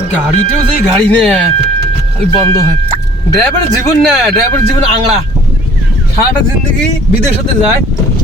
গাড়িটাও সেই গাড়ি নে। বন্ধ হয়। ড্রাইভারের জীবন না, ড্রাইভারের জীবন আংড়া। সারাটা জিন্দগি বিদেশতে যায়।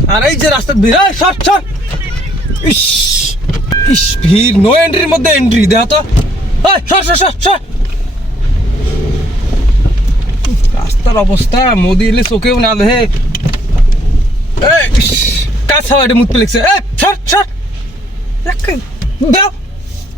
আর এই যে রাস্তা এই সর সর। ইস ইস, ভিড় নো এন্ট্রির মধ্যে এন্ট্রি দেখা তো। সর সর সর রাস্তার অবস্থা, মোদি এলে চোখেও না দেখে। কাজ খাওয়া এটা মুখ পেলেছে এ সর সর। একে-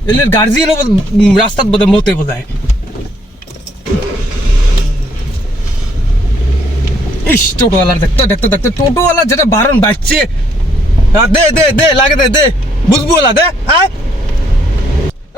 দাও এলে গার্জিয়ানও রাস্তাত বোধ মতে বোধ ইস টোটোওয়ালার দেখতো দেখতো দেখতো টোটোওয়ালা যেটা বারণ হ্যাঁ, দে দে দে লাগে দে দে। বুঝব ওলা দে আয়।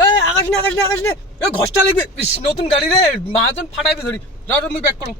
এই আকাশ নে আকাশ নে আকাশ নে। এ ঘষটা লাগবে। নতুন গাড়ি রে। মাহাজন ফাটাইবে ধরি। যাও মুই ব্যাক করো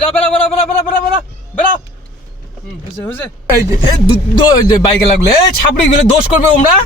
যা বেড়া বেড়া বেড়া বেড়া বেড়া বেড়া। এই যে ছাপড়ি গুলো দোষ করবে ওমরা।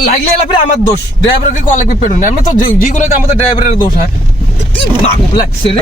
লাগলে আমার দোষ। ড্রাইভারকে কল লাগবে পেটুন আমরা তো যে- যে কোনো কামতে ড্রাইভারের দোষ হয়। লাগছে